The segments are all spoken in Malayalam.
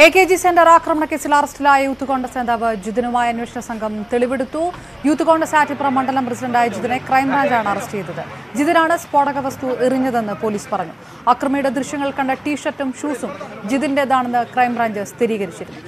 എ കെ ജി സെന്റർ ആക്രമണ കേസിൽ അറസ്റ്റിലായ യൂത്ത് കോൺഗ്രസ് നേതാവ് ജിതിനുമായി അന്വേഷണ സംഘം തെളിവെടുത്തു. യൂത്ത് കോൺഗ്രസ് ആറ്റിപ്പുറം മണ്ഡലം പ്രസിഡന്റായ ജിതിനെ ക്രൈംബ്രാഞ്ചാണ് അറസ്റ്റ് ചെയ്തത്. ജിതിനാണ് സ്ഫോടക വസ്തു എറിഞ്ഞതെന്ന് പോലീസ് പറഞ്ഞു. അക്രമിയുടെ ദൃശ്യങ്ങൾ കണ്ട ടീഷർട്ടും ഷൂസും ജിതിന്റേതാണെന്ന് ക്രൈംബ്രാഞ്ച് സ്ഥിരീകരിച്ചിരുന്നു.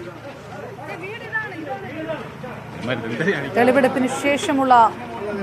തെളിവെടുപ്പിന് ശേഷമുള്ള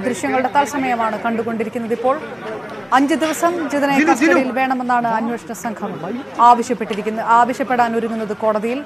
ദൃശ്യങ്ങളുടെ തത്സമയമാണ് കണ്ടുകൊണ്ടിരിക്കുന്നത് ഇപ്പോൾ. അഞ്ച് ദിവസം ജിതനെ കസ്റ്റഡിയിൽ വേണമെന്നാണ് അന്വേഷണ സംഘം ആവശ്യപ്പെട്ടിരിക്കുന്നത്. ആവശ്യപ്പെടാൻ ഒരുങ്ങുന്നത് കോടതിയിൽ.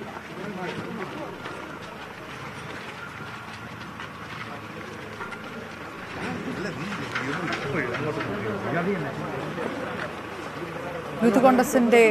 യൂത്ത് കോൺഗ്രസിന്റെ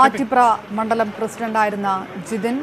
ആറ്റിപ്ര മണ്ഡലം പ്രസിഡന്റായിരുന്ന Jithin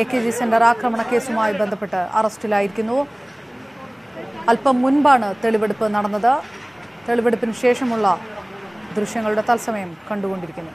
A K G centre ആക്രമണ കേസുമായി ബന്ധപ്പെട്ട് അറസ്റ്റിലായിരിക്കുന്നു. അല്പം മുൻപാണ് തെളിവെടുപ്പ് നടന്നത്. തെളിവെടുപ്പിന് ശേഷമുള്ള ദൃശ്യങ്ങളുടെ തത്സമയം കണ്ടുകൊണ്ടിരിക്കുന്നു.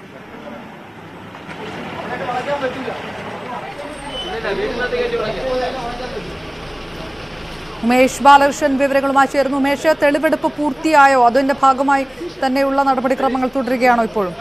ഉമേഷ് ബാലകൃഷ്ണൻ വിവരങ്ങളുമായി ചേർന്നു ഉമേഷ് തെളിവെടുപ്പ് പൂർത്തിയായോ? അതിന്റെ ഭാഗമായി തന്നെയുള്ള നടപടിക്രമങ്ങൾ തുടരുകയാണോ ഇപ്പോഴും?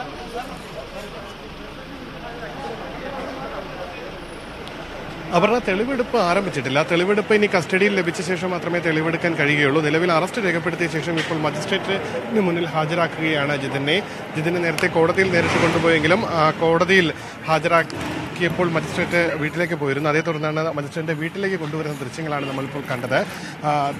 അവരുടെ തെളിവെടുപ്പ് ആരംഭിച്ചിട്ടില്ല. തെളിവെടുപ്പ് ഇനി കസ്റ്റഡിയിൽ ലഭിച്ച ശേഷം മാത്രമേ തെളിവെടുക്കാൻ കഴിയുകയുള്ളൂ. നിലവിൽ അറസ്റ്റ് രേഖപ്പെടുത്തിയ ശേഷം ഇപ്പോൾ മജിസ്ട്രേറ്റിന് മുന്നിൽ ഹാജരാക്കുകയാണ് ജിതിനെ. ജിതിനെ നേരത്തെ കോടതിയിൽ നേരിട്ട് കൊണ്ടുപോയെങ്കിലും കോടതിയിൽ കോടതിയിൽ ഹാജരാക്കിയപ്പോൾ മജിസ്ട്രേറ്റ് വീട്ടിലേക്ക് പോയിരുന്നു. അതേ തുടർന്നാണ് മജിസ്ട്രേറ്റിന്റെ വീട്ടിലേക്ക് കൊണ്ടുവരുന്ന ദൃശ്യങ്ങളാണ് നമ്മളിപ്പോൾ കണ്ടത്.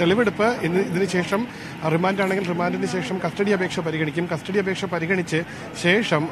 തെളിവെടുപ്പ് ഇന്ന് ഇതിനുശേഷം റിമാൻഡ് ആണെങ്കിൽ റിമാൻഡിന് ശേഷം കസ്റ്റഡി അപേക്ഷ പരിഗണിക്കും. കസ്റ്റഡി അപേക്ഷ പരിഗണിച്ച് ശേഷം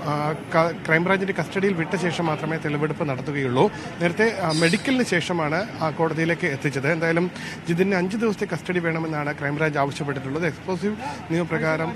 ക്രൈംബ്രാഞ്ചിന്റെ കസ്റ്റഡിയിൽ വിട്ട ശേഷം മാത്രമേ തെളിവെടുപ്പ് നടത്തുകയുള്ളൂ. നേരത്തെ മെഡിക്കലിന് ശേഷമാണ് കോടതിയിലേക്ക് എത്തിച്ചത്. എന്തായാലും ജിതിന് അഞ്ച് ദിവസത്തെ കസ്റ്റഡി വേണമെന്നാണ് ക്രൈംബ്രാഞ്ച് ആവശ്യപ്പെട്ടിട്ടുള്ളത്. എക്സ്പ്ലോസീവ് നിയമപ്രകാരം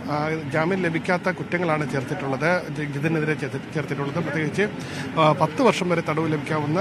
ജാമ്യം ലഭിക്കാത്ത കുറ്റങ്ങളാണ് ചേർത്തിട്ടുള്ളത്. ജിതിനെതിരെ ചേർത്തി- ചേർത്തിട്ടുള്ളത്. പ്രത്യേകിച്ച് പത്ത് വർഷം വരെ തടവ് ലഭിക്കാവുന്ന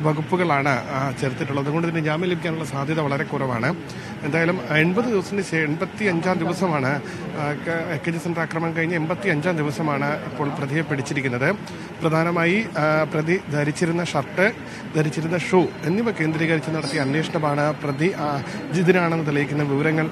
വകുപ്പുകളാണ് ചേർത്തിട്ടുള്ളത്. അതുകൊണ്ട് തന്നെ ജാമ്യം ലഭിക്കാനുള്ള സാധ്യത വളരെ കുറവാണ്. എന്തായാലും എൺപത് ദിവസത്തിന് എൺപത്തി അഞ്ചാം ദിവസമാണ് ക- ജി സെന്റർ ആക്രമണം കഴിഞ്ഞ് എൺപത്തി അഞ്ചാം ദിവസമാണ് ഇപ്പോൾ പ്രതിയെ പിടിച്ചിരിക്കുന്നത്. പ്രധാനമായി പ്രതി ധരിച്ചിരുന്ന ഷർട്ട് ധരിച്ചിരുന്ന ഷൂ എന്നിവ കേന്ദ്രീകരിച്ച് നടത്തിയ അന്വേഷണമാണ് പ്രതി ജിതിനാണെന്ന് തെളിയിക്കുന്ന വിവരങ്ങൾ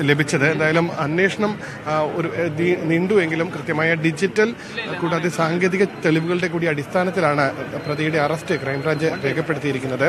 ലഭിച്ചത്. എന്തായാലും അന്വേഷണം ഒരു നീണ്ടുവെങ്കിലും കൃത്യമായ ഡിജിറ്റൽ കൂടാതെ സാങ്കേതിക തെളിവുകളുടെ കൂടി അടിസ്ഥാനത്തിലാണ് പ്രതിയുടെ അറസ്റ്റ് ക്രൈംബ്രാഞ്ച് രേഖപ്പെടുത്തിയിരിക്കുന്നത്.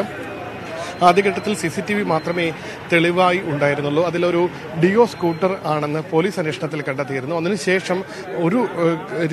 ആദ്യഘട്ടത്തിൽ സി സി ടി വി മാത്രമേ തെളിവായി ഉണ്ടായിരുന്നുള്ളൂ. അതിലൊരു ഡിയോ സ്കൂട്ടർ ആണെന്ന് പോലീസ് അന്വേഷണത്തിൽ കണ്ടെത്തിയിരുന്നു. അതിനുശേഷം ഒരു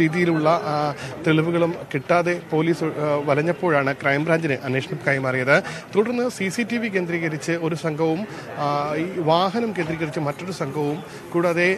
രീതിയിലുള്ള തെളിവുകളും കിട്ടാതെ പോലീസ് വലഞ്ഞപ്പോഴാണ് ക്രൈംബ്രാഞ്ചിന് അന്വേഷണം കൈമാറിയത്. തുടർന്ന് സി സി ടി വി കേന്ദ്രീകരിച്ച് ഒരു സംഘവും ഈ വാഹനം കേന്ദ്രീകരിച്ച് മറ്റൊരു സംഘവും കൂടാതെ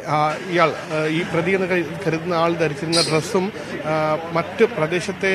ഇയാൾ ഈ പ്രതി എന്ന് കരുതുന്ന ആൾ ധരിച്ചിരുന്ന ഡ്രസ്സും മറ്റ് പ്രദേശത്തെ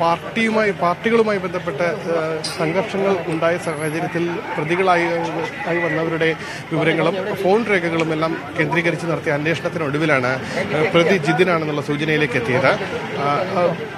പാർട്ടിയുമായി പാർട്ടികളുമായി ബന്ധപ്പെട്ട സംഘർഷങ്ങൾ ഉണ്ടായ സാഹചര്യത്തിൽ പ്രതികളായി ആയി വന്നവരുടെ വിവരങ്ങളും ഫോൺ രേഖകളും എല്ലാം കേന്ദ്രീകരിച്ച് നടത്തിയ അന്വേഷണത്തിനൊടുവിലാണ് പ്രതി ജിതിനാണെന്നുള്ള സൂചനയിലേക്ക് എത്തിയത്.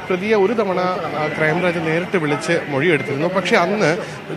പ്രതിയെ ഒരു തവണ ക്രൈംബ്രാഞ്ച് നേരിട്ട് വിളിച്ച് മൊഴിയെടുത്തിരുന്നു. പക്ഷേ അന്ന്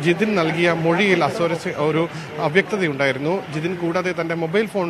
ജിതിൻ നൽകിയ മൊഴിയിൽ അസ്വരസ്യ ഒരു അവ്യക്തതയുണ്ടായിരുന്നു. ജിതിൻ കൂടാതെ തന്റെ മൊബൈൽ ഫോൺ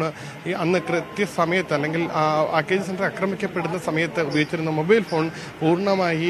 അന്ന് കൃത്യസമയത്ത് അല്ലെങ്കിൽ ആ കേസ് സെന്റർ ആക്രമിക്കപ്പെടുന്ന സമയത്ത് ഉപയോഗിച്ചിരുന്ന മൊബൈൽ ഫോൺ പൂർണമായി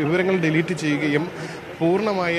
വിവരങ്ങൾ ഡിലീറ്റ് ചെയ്യുകയും പൂർണമായ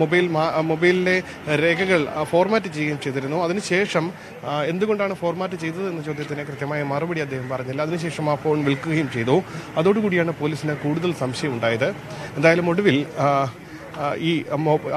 മൊബൈൽ മൊബൈലിലെ രേഖകൾ ഫോർമാറ്റ് ചെയ്യുകയും ചെയ്തിരുന്നു. അതിനുശേഷം എന്തുകൊണ്ടാണ് ഫോർമാറ്റ് ചെയ്തത് എന്ന ചോദ്യത്തിന് കൃത്യമായ മറുപടി അദ്ദേഹം പറഞ്ഞില്ല. അതിനുശേഷം ആ ഫോൺ വിൽക്കുകയും ചെയ്തു. അതോടുകൂടിയാണ് പോലീസിന് കൂടുതൽ സംശയം ഉണ്ടായത്. എന്തായാലും ഒടുവിൽ ഈ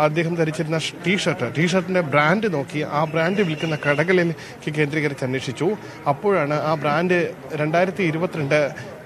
അദ്ദേഹം ധരിച്ചിരുന്ന ടീഷർട്ട് ടീഷർട്ടിന്റെ ബ്രാൻഡ് നോക്കി ആ ബ്രാൻഡ് വിൽക്കുന്ന കടകളിലേക്ക് കേന്ദ്രീകരിച്ച് അന്വേഷിച്ചു. അപ്പോഴാണ് ആ ബ്രാൻഡ് രണ്ടായിരത്തി ഇരുപത്തിരണ്ട്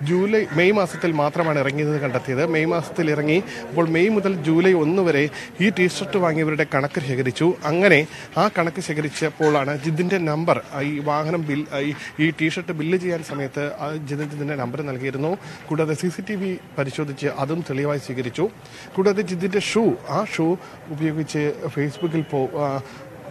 ജൂലൈ മെയ് മാസത്തിൽ മാത്രമാണ് ഇറങ്ങിയത് കണ്ടെത്തിയത്. മെയ് മാസത്തിൽ ഇറങ്ങി അപ്പോൾ മെയ് മുതൽ ജൂലൈ ഒന്ന് വരെ ഈ ടീ ഷർട്ട് വാങ്ങിയവരുടെ കണക്ക് ശേഖരിച്ചു. അങ്ങനെ ആ കണക്ക് ശേഖരിച്ചപ്പോഴാണ് ജിതിന്റെ നമ്പർ ഈ വാഹനം ബിൽ ഈ- ടീ ഷർട്ട് ബില്ല് ചെയ്യാൻ സമയത്ത് ജിതിൻ ജിതിന്റെ നമ്പർ നൽകിയിരുന്നു. കൂടാതെ സി സി ടി വി പരിശോധിച്ച് അതും തെളിവായി സ്വീകരിച്ചു. കൂടാതെ ജിതിന്റെ ഷൂ ആ ഷൂ ഉപയോഗിച്ച് ഫേസ്ബുക്കിൽ പോ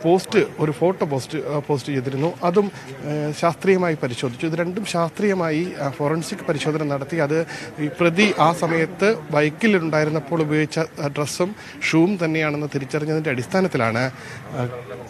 പോസ്റ്റ് ഒരു ഫോട്ടോ പോസ്റ്റ് പോസ്റ്റ് ചെയ്തിരുന്നു. അതും ശാസ്ത്രീയമായി പരിശോധിച്ചു. ഇത് രണ്ടും ശാസ്ത്രീയമായി ഫോറൻസിക് പരിശോധന നടത്തി. അത് ഈ പ്രതി ആ സമയത്ത് ബൈക്കിലുണ്ടായിരുന്നപ്പോൾ ഉപയോഗിച്ച ഡ്രസ്സും ഷൂവും തന്നെയാണെന്ന് തിരിച്ചറിഞ്ഞതിന്റെ അടിസ്ഥാനത്തിലാണ്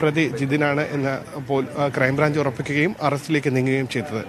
പ്രതി ജിതിനാണ് എന്ന് ക്രൈംബ്രാഞ്ച് ഉറപ്പിക്കുകയും അറസ്റ്റിലേക്ക് നീങ്ങുകയും ചെയ്തത്.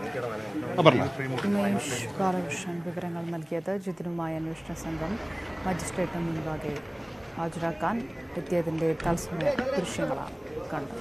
വിവരങ്ങൾ നൽകിയത് ജിതിനുമായി അന്വേഷണ സംഘം മജിസ്ട്രേറ്റിന് മുൻപാകെ ഹാജരാക്കാൻ എത്തിയതിന്റെ തത്സമയ ദൃശ്യങ്ങളാണ്. കണ്ടത്